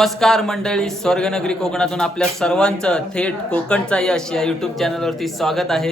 नमस्कार मंडळी स्वर्गनगरी कोकणातून आपल्या सर्वांचं थेट कोकणचा यश या युट्यूब चॅनलवरती स्वागत आहे.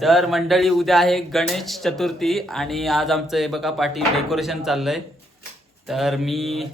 तर मंडळी उद्या आहे गणेश चतुर्थी आणि आज आमचं हे बघा पाठी डेकोरेशन चाललंय. तर मी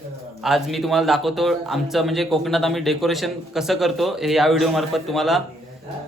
आज मी तुम्हाला दाखवतो आमचं म्हणजे कोकणात आम्ही डेकोरेशन कसं करतो हे या व्हिडिओ मार्फत तुम्हाला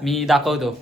मी दाखवतो.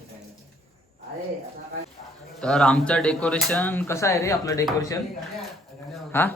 तर आमचं डेकोरेशन कसं आहे रे आपलं डेकोरेशन? हा?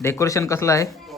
डेकोरेशन कसलं आहे?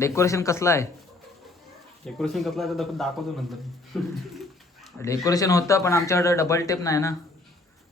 डेकोरेशन कसलं आहे? डेकोरेशन कसलं आहे तर दाखवतो नंतर. डेकोरेशन होतं पण आमच्याकडे डबल टेप नाही ना.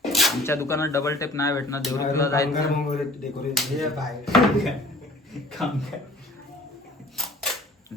आमच्या दुकानात डबल टेप नाही भेटणार. देवरीला जायचं.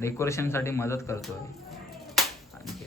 डेकोरेशनसाठी मदत करतोय आणखी.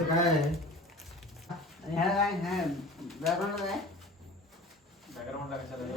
काय आहे?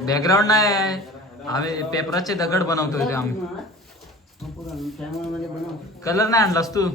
बॅकग्राऊंड नाही आहे. आम्ही पेपराचे दगड बनवतोय ते आम्ही. कलर नाही आणलास तू.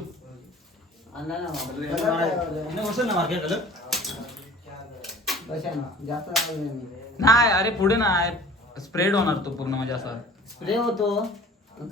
नाही अरे पुढे नाही स्प्रेड होणार तो पूर्ण म्हणजे असा. स्प्रे होतो.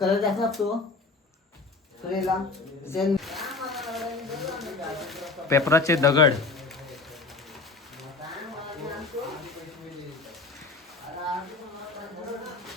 कलर जास्त लागतो. स्प्रेला सेन पेपराचे दगड.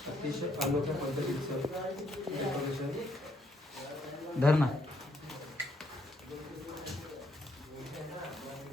अतिशय अनोख्या पद्धतीचं डेकोरेशन धर ना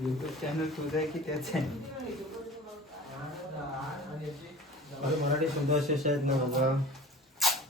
युट्यूब चॅनल तुझं आहे की त्याच आहे? अरे मराठी शब्द असे असे आहेत ना बाबा.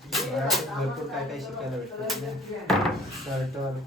भरपूर काय काय शिकायला भेटतं.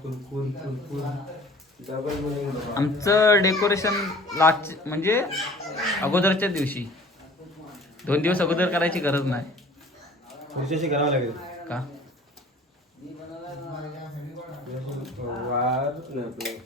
कुरकुर कुरकुर मिनिंग बाबा आमचं डेकोरेशन लास्ट म्हणजे अगोदरच्या दिवशी. दोन दिवस अगोदर करायची गरज नाही. पुढच्याशी करावं लागेल. का? वार नाही आपलं.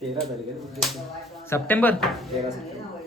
तेरा तारीख सप्टेंबर? तेरा सप्टेंबर.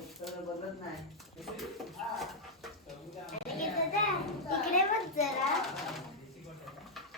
बघ जरा.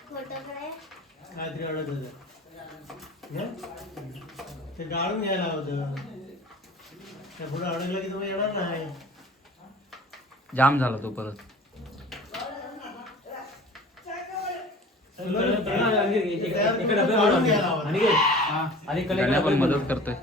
फोटोकडे ते गाळून घ्यायला होतं त्या पुढे अडकलं की तुम्ही येणार नाही जाम झाला तो परत गण्या पण मदत करतोय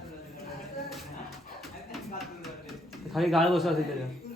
खाली गाळ बसवा असेल त्याच्या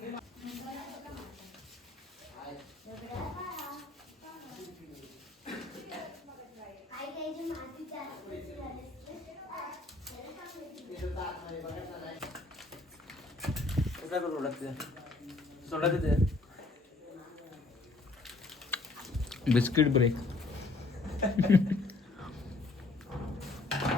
बिस्किट ब्रेक.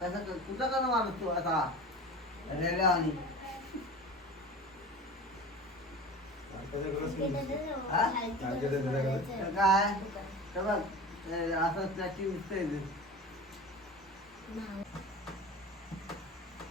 कसं कर- तुझा कसा माणूस तू असा रेल्वे आणि काय? बघ असं त्याची दिसतंय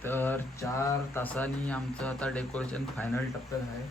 तर चार तासांनी आमचं आता डेकोरेशन फायनल टप्प्यात आहे.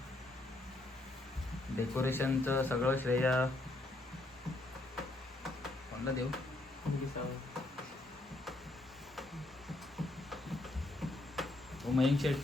डेकोरेशनचं सगळं श्रेय कोणला देऊ? हो मयंक शेठ.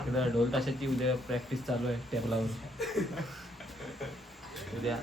इकडं ढोल ताशाची उद्या प्रॅक्टिस चालू आहे टेबलावर. उद्या.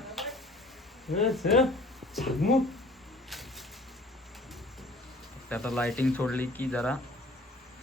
फक्त आता लाइटिंग सोडली की जरा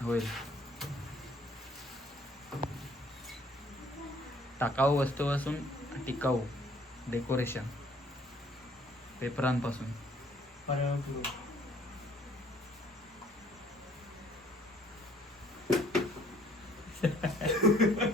होईल. टाकाऊ वस्तूपासून टिकाऊ डेकोरेशन पेपरांपासून.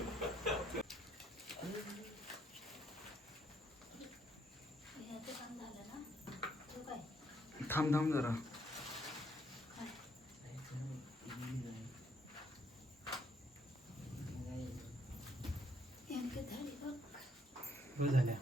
हे झाल्या.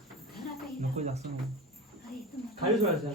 नको जास्त नको खाली सोडायचं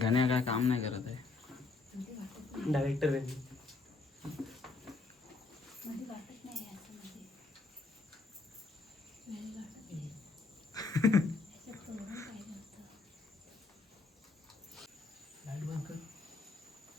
गण्या काय काम नाही करत आहे. डायरेक्टर आहे.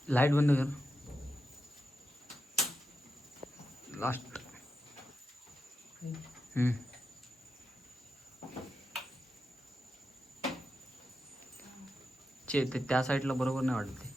लाइट बंद कर. लास्ट हम्म. चे ते त्या साईडला बरोबर नाही वाटत ते.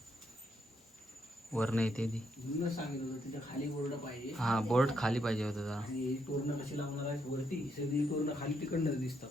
वर नाही ते ती. म्हणूनच सांगितलं होतं त्याच्याखाली बोर्ड पाहिजे. हा बोर्ड खाली पाहिजे होता जरा. आणि ही तोरणं कशी लावणार आहेत वरती सगळी तोरणं खाली तिकडनं दिसतात.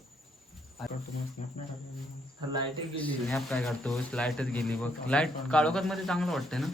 गेली. स्नॅप काय काढतो? लाईटच गेली बघ. लाइट काळोखात मध्ये चांगलं वाटतंय ना?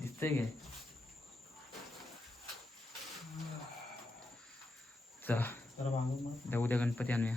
दिसतंय काय? चला. जरा बांधून मार. उद्या गणपती आणूया.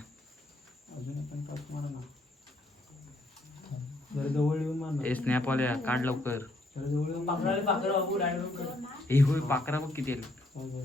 अजून एक पण काढतो मला ना जरा जवळ येऊन मार ना हे स्नॅप वाले काढ लवकर. हे होय पाकरा बघ किती आले हो, हो, हो.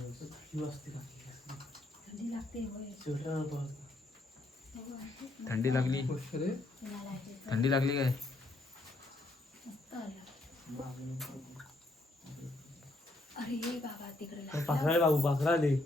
थंडी लागली. थंडी लागली काय? अरे बाबा तिकडे तो पाखराले बाबू पाखराले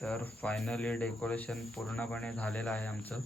तर फायनली डेकोरेशन पूर्णपणे झालेलं आहे आमचं.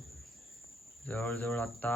जवळजवळ आत्ता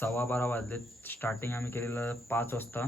सव्वा बारा वाजलेत. स्टार्टिंग आम्ही केलेलं पाच वाजता.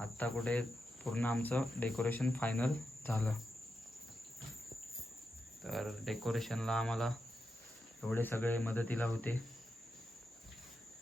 आत्ता कुठे पूर्ण आमचं डेकोरेशन फायनल झालं. तर डेकोरेशनला आम्हाला एवढे सगळे मदतीला होते.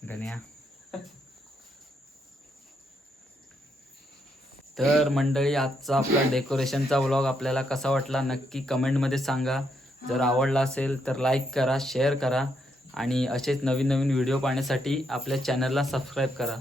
गण्या. तर मंडळी आजचा आपला डेकोरेशनचा व्लॉग आपल्याला कसा वाटला नक्की कमेंटमध्ये सांगा. जर आवडला असेल तर लाईक करा शेअर करा. आणि असेच नवीन नवीन व्हिडिओ पाहण्यासाठी आपल्या चॅनलला सबस्क्राईब करा.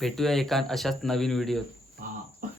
भेटूया एका अशाच नवीन व्हिडिओत.